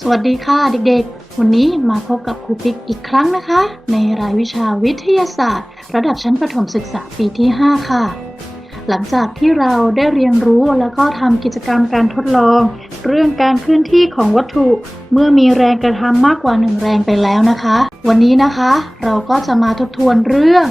สวัสดีค่ะเด็กๆ วันนี้มาพบกับครูปิ๊กอีกครั้งนะคะ ในรายวิชาวิทยาศาสตร์ ระดับชั้นประถมศึกษาปีที่ 5 ค่ะ หลังจากที่เราได้เรียนรู้แล้วก็ทำกิจกรรมการทดลอง เรื่องการเคลื่อนที่ของวัตถุเมื่อมีแรงกระทำมากกว่าหนึ่งแรงไปแล้วนะคะ วันนี้นะคะ เราก็จะมาทบทวนเรื่อง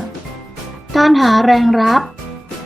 การหาแรงรับ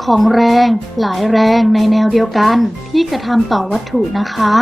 ของแรงหลายแรงในแนวเดียวกันที่กระทำต่อวัตถุนะคะ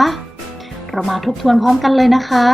เรามาทบทวนพร้อมกันเลยนะคะ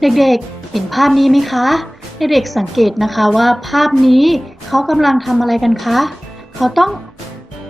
เด็กๆ เห็นภาพนี้ไหมคะ เด็กๆสังเกตนะคะว่าภาพนี้เขากำลังทำอะไรกันคะ เขาต้อง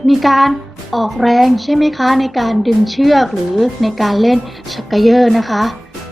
มีการออกแรงใช่ไหมคะ ในการดึงเชือกหรือในการเล่นชักเกยอร์นะคะ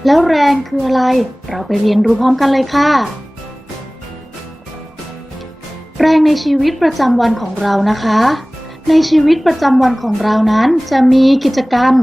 แล้วแรงคืออะไรเราไปเรียนรู้พร้อมกันเลยค่ะ แรงในชีวิตประจำวันของเรานะคะ ในชีวิตประจำวันของเรานั้นจะมีกิจกรรม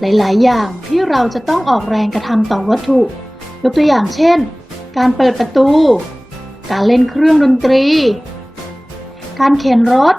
หลาย ๆ อย่างที่เราจะต้องออกแรงกระทำต่อวัตถุ ยกตัวอย่างเช่น การเปิดประตู การเล่นเครื่องดนตรี การเข็นรถ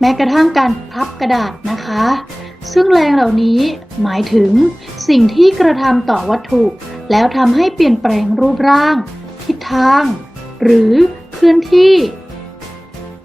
แม้กระทั่งการพับกระดาษนะคะ ซึ่งแรงเหล่านี้หมายถึงสิ่งที่กระทำต่อวัตถุ แล้วทำให้เปลี่ยนแปลงรูปร่าง ทิศทาง หรือเคลื่อนที่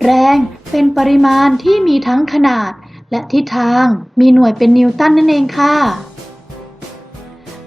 แรงเป็นปริมาณที่มีทั้งขนาด และทิศทางมีหน่วยเป็นนิวตันนั่นเองค่ะ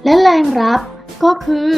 และแรงรับก็คือ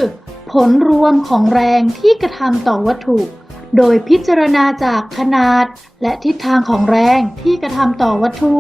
ผลรวมของแรงที่กระทำต่อวัตถุ โดยพิจารณาจากขนาด และทิศทางของแรงที่กระทำต่อวัตถุ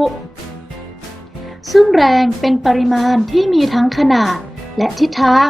ซึ่งแรงเป็นปริมาณที่มีทั้งขนาด และทิศทาง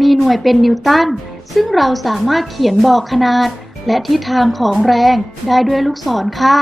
มีหน่วยเป็นนิวตันซึ่งเราสามารถเขียนบอกขนาด และทิศทางของแรงได้ด้วยลูกศรค่ะ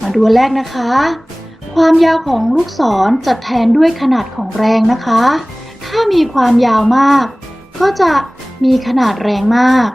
มาดูแรกนะคะ ความยาวของลูกศรจะแทนด้วยขนาดของแรงนะคะ ถ้ามีความยาวมาก ก็จะมีขนาดแรงมาก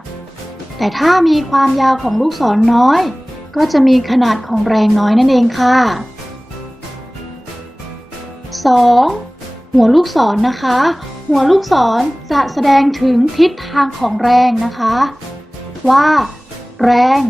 แต่ถ้ามีความยาวของลูกศรน้อย ก็จะมีขนาดของแรงน้อยนั่นเองค่ะ 2. หัวลูกศรนะคะ หัวลูกศรจะแสดงถึงทิศทางของแรงนะคะ ว่า แรง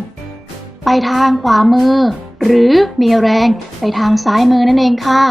ไปทางขวามือ หรือมีแรงไปทางซ้ายมือนั่นเองค่ะ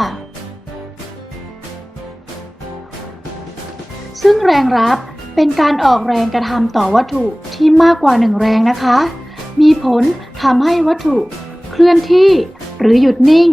ซึ่งแรงรับเป็นการออกแรงกระทำต่อวัตถุที่มากกว่าหนึ่งแรงนะคะ มีผลทำให้วัตถุเคลื่อนที่หรือหยุดนิ่ง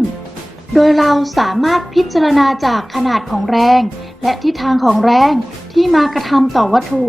โดยเราสามารถพิจารณาจากขนาดของแรง และทิศทางของแรงที่มากระทำต่อวัตถุ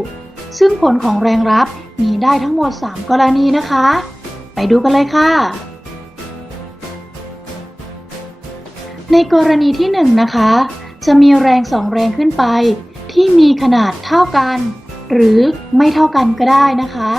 ซึ่งผลของแรงรับ มีได้ทั้งหมด 3 กรณีนะคะ ไปดูกันเลยค่ะ ในกรณีที่ 1 นะคะ จะมีแรง2แรงขึ้นไป ที่มีขนาดเท่ากัน หรือไม่เท่ากันก็ได้นะคะ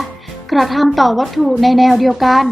กระทำต่อวัตถุในแนวเดียวกัน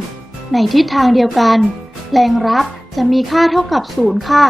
ในทิศทางเดียวกัน แรงรับจะมีค่าเท่ากับ0ค่ะ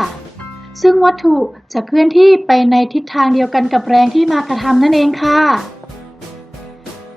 ซึ่งวัตถุจะเคลื่อนที่ไปในทิศทางเดียวกันกับแรงที่มากระทำนั่นเองค่ะ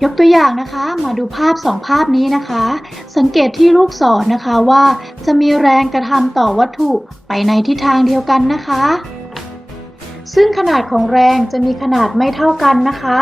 ยกตัวอย่างนะคะมาดูภาพ 2 ภาพนี้นะคะ สังเกตที่ลูกศรนนะคะว่าจะมีแรงกระทำต่อวัตถุไปในทิศทางเดียวกันนะคะ ซึ่งขนาดของแรงจะมีขนาดไม่เท่ากันนะคะ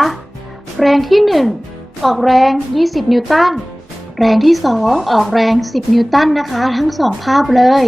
แรงที่ 1 ออกแรง 20 นิวตันแรงที่ 2 ออกแรง 10 นิวตันนะคะ ทั้ง 2 ภาพเลย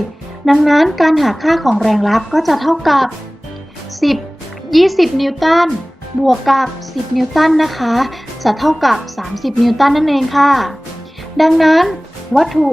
ดังนั้นการหาค่าของแรงรับก็จะเท่ากับ 10 20 นิวตัน บวกกับ 10 นิวตันนะคะ จะเท่ากับ 30 นิวตันนั่นเองค่ะ ดังนั้นวัตถุ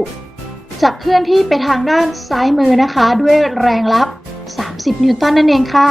จะเคลื่อนที่ไปทางด้านซ้ายมือนะคะ ด้วยแรงรับ 30 นิวตันนั่นเองค่ะ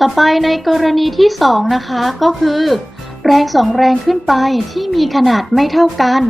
ต่อไปในกรณีที่ 2 นะคะก็คือ แรง2แรงขึ้นไปที่มีขนาดไม่เท่ากัน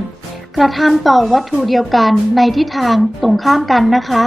กระทำต่อวัตถุเดียวกันในทิศทางตรงข้ามกันนะคะ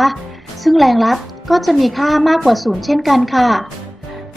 ซึ่งแรงรับก็จะมีค่ามากกว่า0เช่นกันค่ะ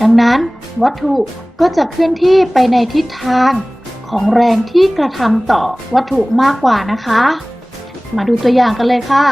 ดังนั้นวัตถุก็จะเคลื่อนที่ไปในทิศทางของแรงที่กระทำต่อวัตถุมากกว่านะคะ มาดูตัวอย่างกันเลยค่ะ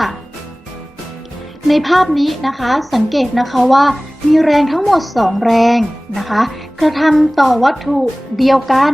ในภาพนี้นะคะสังเกตนะคะว่ามีแรงทั้งหมด 2 แรงนะคะ กระทำต่อวัตถุเดียวกัน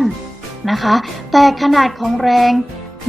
นะคะ แต่ขนาดของแรง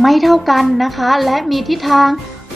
ไม่เท่ากันนะคะ และมีทิศทาง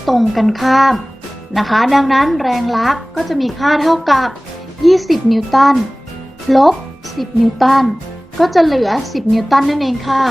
ตรงกันข้ามนะคะ ดังนั้นแรงรับก็จะมีค่าเท่ากับ 20 นิวตัน ลบ 10 นิวตัน ก็จะเหลือ 10 นิวตันนั่นเองค่ะ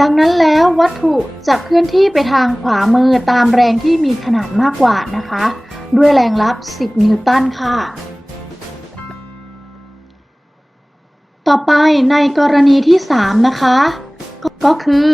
ดังนั้นแล้ววัตถุจะเคลื่อนที่ไปทางขวามือตามแรงที่มีขนาดมากกว่านะคะ ด้วยแรงลับ 10 นิวตันค่ะ ต่อไปในกรณีที่ 3 นะคะ ก็ก็คือ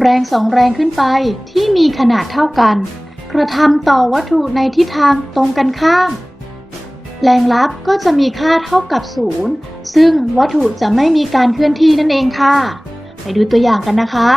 แรงสองแรงขึ้นไปที่มีขนาดเท่ากัน กระทำต่อวัตถุในทิศทางตรงกันข้าม แรงลับก็จะมีค่าเท่ากับ 0 ซึ่งวัตถุจะไม่มีการเคลื่อนที่นั่นเองค่ะ ไปดูตัวอย่างกันนะคะ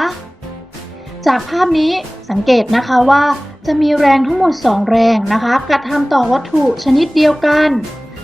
จากภาพนี้สังเกตนะคะว่าจะมีแรงทั้งหมด 2 แรงนะคะ กระทำต่อวัตถุชนิดเดียวกัน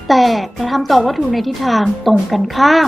แต่กระทำต่อวัตถุในทิศทางตรงกันข้าม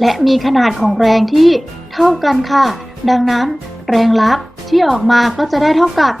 และมีขนาดของแรงที่เท่ากันค่ะ ดังนั้นแรงลับที่ออกมาก็จะได้เท่ากับ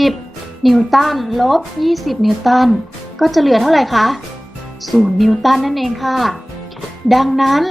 20 นิวตันลบ 20 นิวตัน ก็จะเหลือเท่าไหร่คะ 0 นิวตันนั่นเองค่ะ ดังนั้น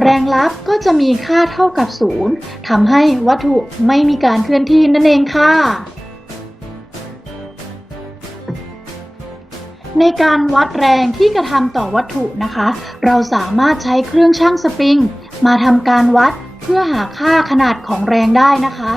แรงลับก็จะมีค่าเท่ากับ 0ทำให้วัตถุไม่มีการเคลื่อนที่นั่นเองค่ะ ในการวัดแรงที่กระทำต่อวัตถุนะคะ เราสามารถใช้เครื่องชั่งสปริง มาทำการวัดเพื่อหาค่าขนาดของแรงได้นะคะ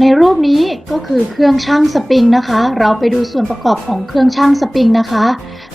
ในรูปนี้ก็คือเครื่องชั่งสปริงนะคะ เราไปดูส่วนประกอบของเครื่องชั่งสปริงนะคะ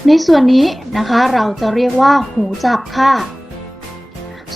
ในส่วนนี้นะคะเราจะเรียกว่าหูจับค่ะ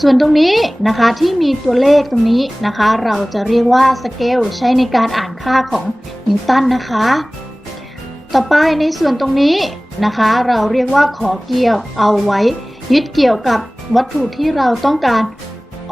ส่วนตรงนี้นะคะที่มีตัวเลขตรงนี้นะคะ เราจะเรียกว่าสเกลใช้ในการอ่านค่าของนิวตันนะคะ ต่อไปในส่วนตรงนี้นะคะ เราเรียกว่าขอเกี่ยวเอาไว้ ยึดเกี่ยวกับวัตถุที่เราต้องการ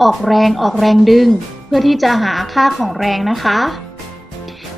ออกแรงออกแรงดึง พื่อที่จะหาค่าของแรงนะคะ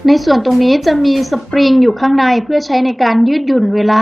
ในส่วนตรงนี้จะมีสปริงอยู่ข้างในเพื่อใช้ในการยืดหยุ่นเวลา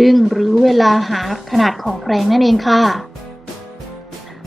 ดึงหรือเวลาหาขนาดของแรงนั่นเองค่ะ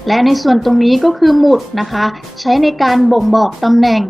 และในส่วนตรงนี้ก็คือหมุดนะคะ ใช้ในการบ่งบอกตำแหน่ง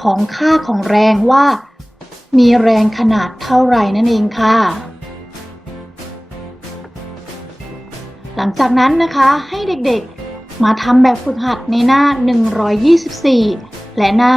ของค่าของแรงว่า มีแรงขนาดเท่าไหร่นั่นเองค่ะหลังจากนั้นนะคะให้เด็กๆ มาทำแบบฝึกหัดในหน้า 124 และหน้า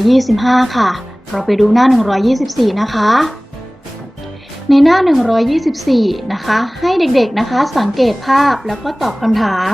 125 ค่ะ เราไปดูหน้า 124 นะคะ ในหน้า 124 นะคะ ให้เด็กๆนะคะสังเกตภาพแล้วก็ตอบคำถาม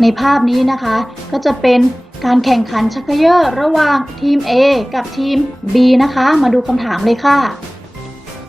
ในภาพนี้นะคะ ก็จะเป็นการแข่งขันชักเขยอร์ระหว่างทีม A กับทีม B นะคะ มาดูคำถามเลยค่ะ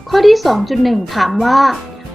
ข้อที่ 2.1 ถามว่า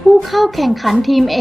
ผู้เข้าแข่งขันทีม A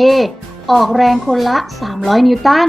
ออกแรงคนละ 300 นิวตัน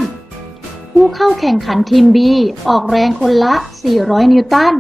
ผู้เข้าแข่งขันทีม B ออกแรงคนละ 400 นิวตัน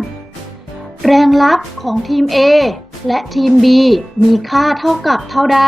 แรงลับของทีม A และทีม B มีค่าเท่ากับเท่าใด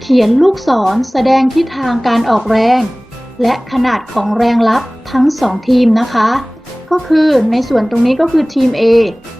เขียนลูกศรแสดงทิศทางการออกแรง และขนาดของแรงลับทั้ง 2 ทีมนะคะ ก็คือในส่วนตรงนี้ก็คือทีม A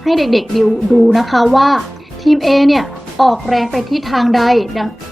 ให้เด็กๆดูดูนะคะว่าทีม A เนี่ยออกแรงไปทิศทางใด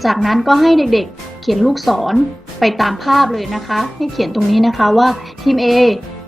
จากนั้นก็ให้เด็กๆ เขียนลูกศร ไปตามภาพเลยนะคะ ให้เขียนตรงนี้นะคะว่าทีม A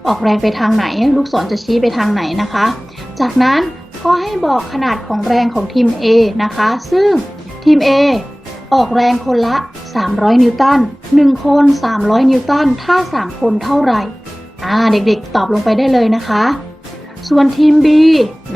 ออกแรงไปทางไหน ลูกศรจะชี้ไปทางไหนนะคะ จากนั้นก็ให้บอกขนาดของแรงของทีม A นะคะ ซึ่งทีม A ออกแรงคนละ 300 นิวตัน1 คน 300 นิวตัน ถ้า 3 คนเท่าไหร่อ่าเด็กๆ ตอบลงไปได้เลยนะคะ ส่วนทีม B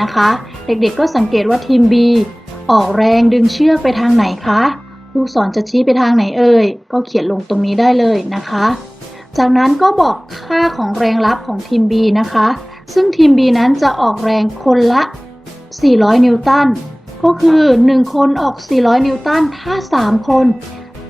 นะคะ เด็กๆ ก็สังเกตว่าทีม B ออกแรงดึงเชือกไปทางไหนคะ ลูกศรจะชี้ไปทางไหนเอ่ย ก็เขียนลงตรงนี้ได้เลยนะคะ จากนั้นก็บอกค่าของแรงลับของทีม B นะคะ ซึ่งทีม B นั้นจะออกแรงคนละ 400 นิวตัน ก็คือ 1 คนออก 400 นิวตัน ถ้า 3 คน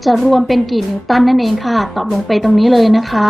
จะรวมเป็นกี่นิวตันนั่นเองค่ะ ตอบลงไปตรงนี้เลยนะคะ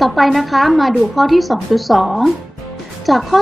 ต่อไปนะคะมาดูข้อที่ 2.2 จากข้อ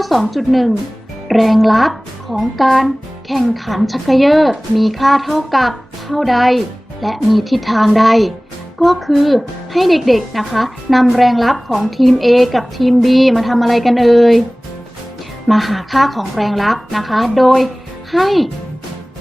2.1 แรงลับของการ แข่งขันชักเขยอร์มีค่าเท่ากับเท่าใด และมีทิศทางใด ก็คือให้เด็กๆนะคะนำแรงลับของทีม A กับทีม B มาทำอะไรกันเอ่ยมาหาค่าของแรงลับนะคะ โดยให้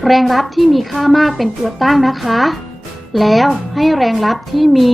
แรงลับที่มีค่ามากเป็นตัวตั้งนะคะ แล้วให้แรงลับที่มี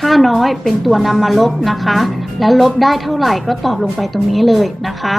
ค่าน้อยเป็นตัวนำมาลบนะคะ แล้วลบได้เท่าไหร่ก็ตอบลงไปตรงนี้เลยนะคะ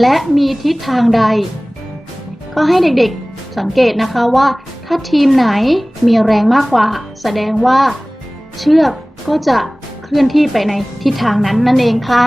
และมีทิศทางใด ก็ให้เด็กๆสังเกตนะคะว่า ถ้าทีมไหนมีแรงมากกว่า แสดงว่าเชือกก็จะเคลื่อนที่ไปในทิศทางนั้นนั่นเองค่ะ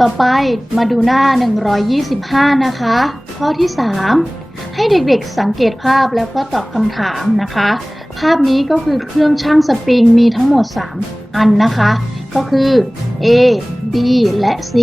ต่อไปมาดูหน้า 125 นะคะ ข้อที่ 3 ให้เด็กๆสังเกตภาพแล้วก็ตอบคำถามนะคะ ภาพนี้ก็คือเครื่องชั่งสปริงมีทั้งหมด 3 อันนะคะ ก็คือ A B และ C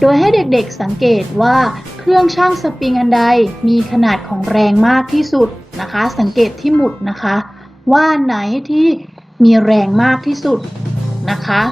โดยให้เด็กๆสังเกตว่าเครื่องชั่งสปริงอันใดมีขนาดของแรงมากที่สุดนะคะ สังเกตที่หมุดนะคะ ว่าไหนที่มีแรงมากที่สุดนะคะ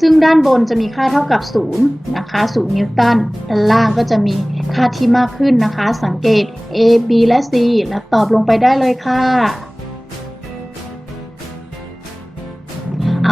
ซึ่งด้านบนจะมีค่าเท่ากับ 0 นะคะ 0 นิวตัน ด้านล่างก็จะมีค่าที่มากขึ้นนะคะ สังเกต A B และ C และตอบลงไปได้เลยค่ะ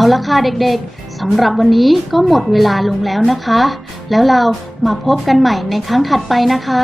เอาละค่ะเด็กๆสำหรับวันนี้ก็หมดเวลาลงแล้วนะคะ แล้วเรามาพบกันใหม่ในครั้งถัดไปนะคะ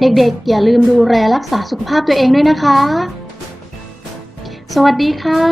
เด็กๆ อย่าลืมดูแลรักษาสุขภาพตัวเองด้วยนะคะ สวัสดีค่ะ